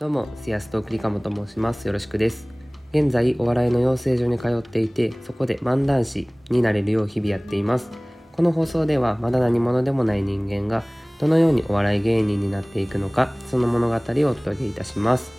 どうも、シアストークリカモと申します。よろしくです。現在、お笑いの養成所に通っていて、そこで漫談師になれるよう日々やっています。この放送では、まだ何者でもない人間が、どのようにお笑い芸人になっていくのか、その物語をお届けいたします。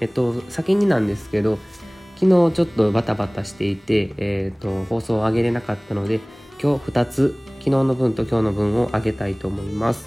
えっと、先になんですけど、昨日ちょっとバタバタしていて、えっと、放送を上げれなかったので、今日2つ、昨日の分と今日の分を上げたいと思います。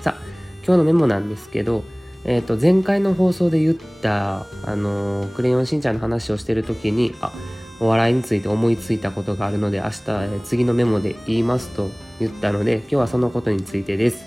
さあ、今日のメモなんですけど、えー、と前回の放送で言った「あのクレヨンしんちゃん」の話をしてる時にあお笑いについて思いついたことがあるので明日、え次のメモで言いますと言ったので今日はそのことについてです。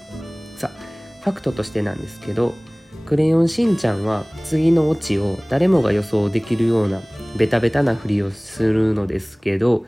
さあファクトとしてなんですけど「クレヨンしんちゃん」は次のオチを誰もが予想できるようなベタベタなふりをするのですけど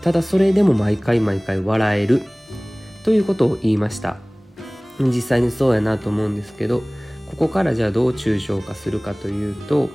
ただそれでも毎回毎回笑えるということを言いました。実際にそうやなと思うんですけどここからじゃあどう抽象化するかというと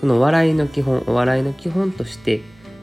その笑いの基本お笑いの基本として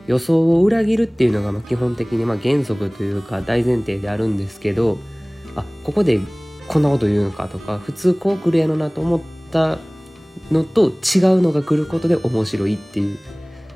予想を裏切るっていうのがま基本的にま原則というか大前提であるんですけどあここでこんなこと言うのかとか普通こう来るやろなと思ったのと違うのが来ることで面白いっていう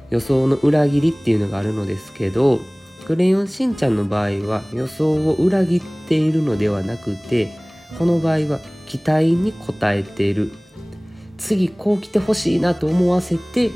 予想の裏切りっていうのがあるのですけどクレヨンしんちゃんの場合は予想を裏切っているのではなくてこの場合は期待に応えている次こう来てほしいなと思わせて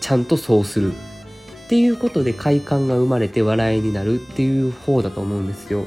ちゃんとそうするっていうことで快感が生まれて笑いになるっていう方だと思うんですよ。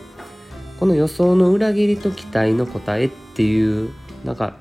この予想の裏切りと期待の答えっていうなんか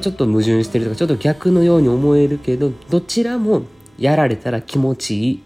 ちょっと矛盾してるとかちょっと逆のように思えるけどどちらもやられたら気持ちいい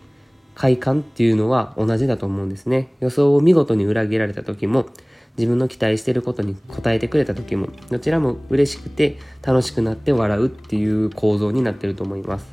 快感っていうのは同じだと思うんですね。予想を見事に裏切られた時も自分の期待してることに応えてくれた時もどちらも嬉しくて楽しくなって笑うっていう構造になってると思います。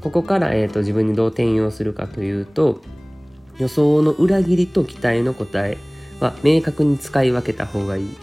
ここから、えー、と自分にどう転用するかというと予想の裏切りと期待の答えは明確に使い分けた方がいい。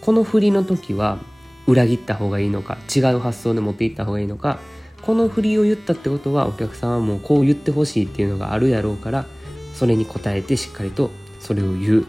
この振りの時は裏切った方がいいのか違う発想で持っていった方がいいのかこの振りを言ったってことはお客さんはもうこう言ってほしいっていうのがあるやろうからそれに応えてしっかりとそれを言う。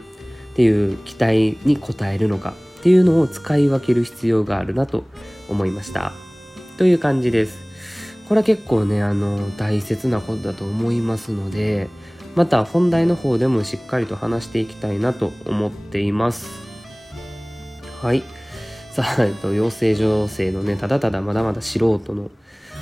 っていう期待に応えるのかっていうのを使い分ける必要があるなと思いました。という感じです。これは結構ねあの大切なことだと思いますのでまた本題の方でもしっかりと話していきたいなと思っています。はい。さあ、えっと、養成所生のねただただまだまだ素人の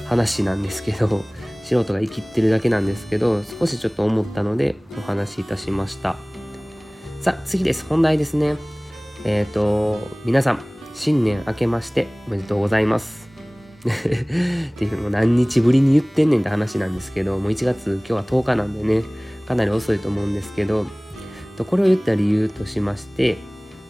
話なんですけど素人が生きってるだけなんですけど少しちょっと思ったのでお話しいたしました。さあ次です。本題ですね。えっ、と皆さん新年明けましておめでとうございます。っていうのも何日ぶりに言ってんねんって話なんですけどもう1月今日は10日なんでねかなり遅いと思うんですけどこれを言った理由としまして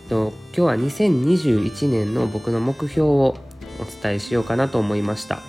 と今日は2021年の僕の目標をお伝えしようかなと思いました。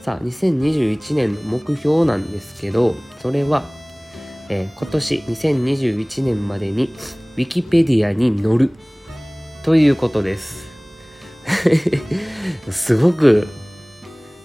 さあ2021年の目標なんですけどそれはえー今年2021年までにウィキペディアに載るということです。すごく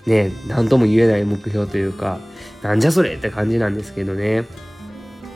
ね何とも言えない目標というかなんじゃそれって感じなんですけどね。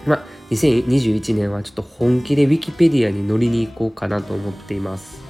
ま2021年はちょっと本気でウィキペディアに乗りに行こうかなと思っています。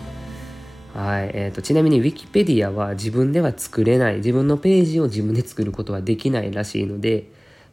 はい、えー、とちなみにウィキペディアは自分では作れない。自分のページを自分で作ることはできないらしいので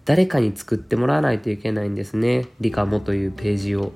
誰かに作ってもらわないといけないんですね。リカモというページを。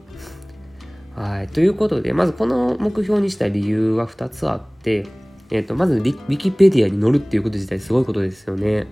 はい。ということでまずこの目標にした理由は2つあって、えー、とまずリウィキペディアに載るっていうこと自体すごいことですよね、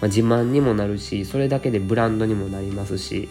まあ、自慢にもなるしそれだけでブランドにもなりますし、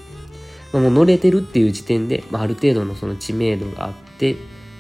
まあ、もう乗れてるっていう時点で、まあ、ある程度のその知名度があってっ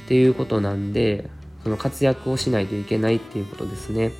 ていうことなんでその活躍をしないといけないっていうことですね。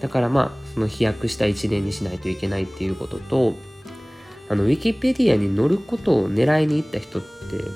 だからまあその飛躍した1年にしないといけないっていうこととあのウィキペディアに載ることを狙いに行った人って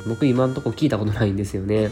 僕今んとこ聞いたことないんですよね。っ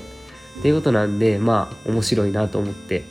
ていうことなんでまあ面白いなと思って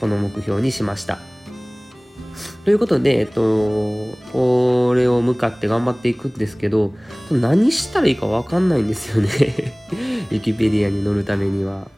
この目標にしました。ということで、えっと、これを向かって頑張っていくんですけど何したらいいか分かんないんですよね。ウィキペディアに載るためには。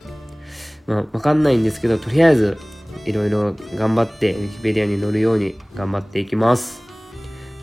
まあ分かんないんですけどとりあえずいろいろ頑張ってウィキペディアに載るように頑張っていきます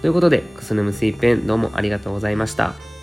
ということで、くすぬむすいペンどうもありがとうございました。